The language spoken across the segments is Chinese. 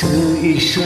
这一生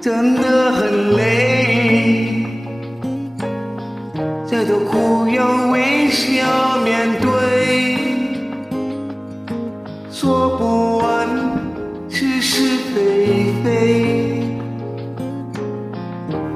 真的很累，再多苦要微笑面对，说不完是是非非，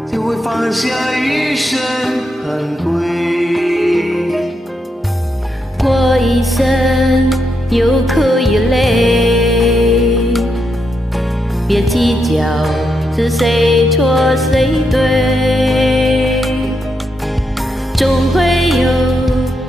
才会放下余生很贵。过一生有苦有累，别计较是谁错谁对，总会有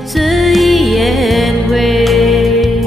事与愿违，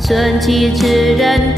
顺其自然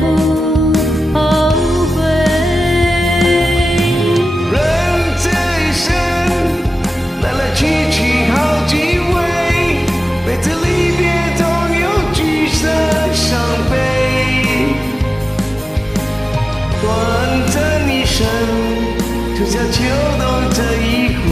春夏秋冬这一回，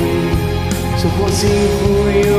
生活幸福有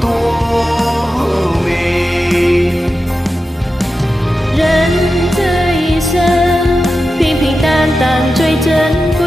多美？人这一生，平平淡淡最珍贵，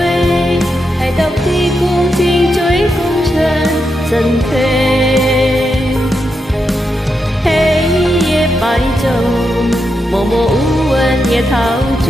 爱到地公尽追功成身退。黑夜白昼，默默无闻也陶醉，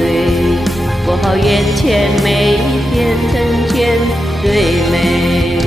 过好眼前每一天，成全最美。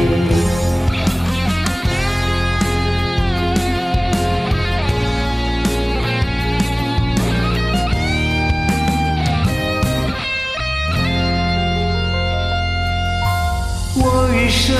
我余生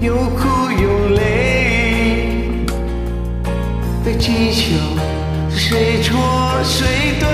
有苦有累，在计较是谁错谁对，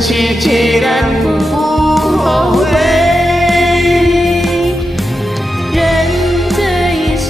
顺其自然不后悔。人这一生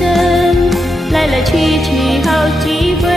来来去去好几回，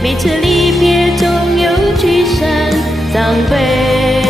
每次离别总有聚散伤悲。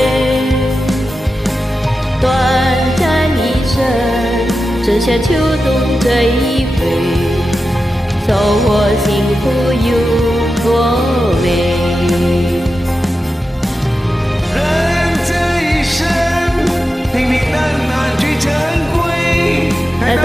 短暂一生，春夏秋冬这一回，收获幸福有多美？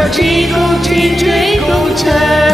爱到急功近追，功成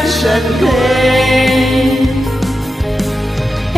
身退。黑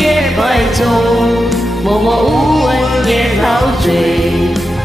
夜白昼，默默无闻也陶醉，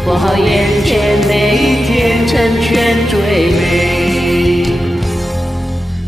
过好眼前每一天，成全最美。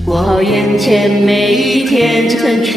过好眼前每一天，成全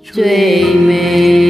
最美。